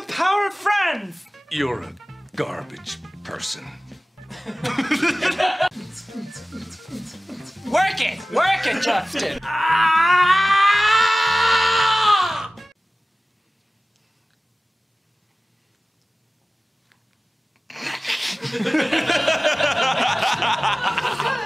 the power of friends! You're a garbage person. Work it! Work it, Justin!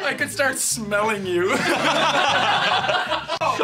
I could start smelling you.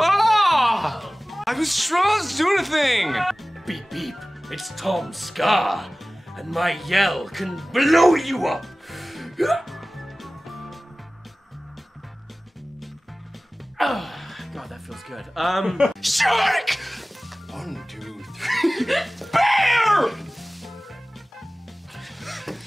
Ah! I was Strauss doing a thing! Beep beep, it's Tom Scar, and my yell can blow you up. Oh, God, that feels good. Um, Shark! One, two, three. Bear!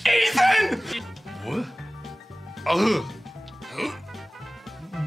Ethan! What? Ugh.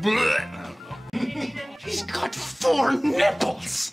Blech. I don't know. He's got four nipples!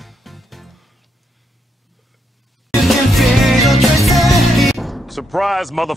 Surprise, mother.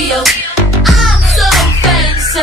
I'm so fancy.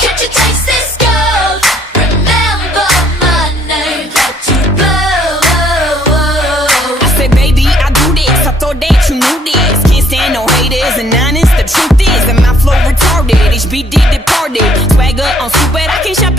Can't you taste this gold? Remember my name, got to blow. I said, baby, I do this. I thought that you knew this. Can't stand no haters and honest. The truth is that my flow retarded. HBD departed. Swagger on stupid. I can't shop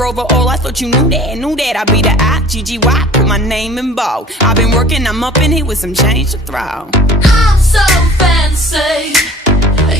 Put that over all. I thought you knew that, knew that. I'd be the I, G-G-Y. Put my name in bold. I've been working, I'm up in here with some change to throw. I'm so fancy.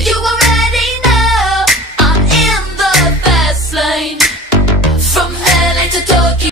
You already know I'm in the fast lane. From LA to Tokyo.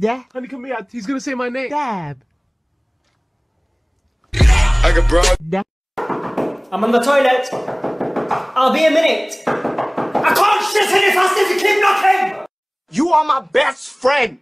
Yeah. Honey, come here. He's gonna say my name. Dab. I got bro. I'm on the toilet. I'll be a minute. I can't shit any faster if you keep knocking! You are my best friend.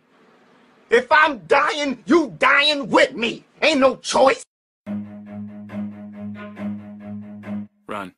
If I'm dying, you dying with me. Ain't no choice. run.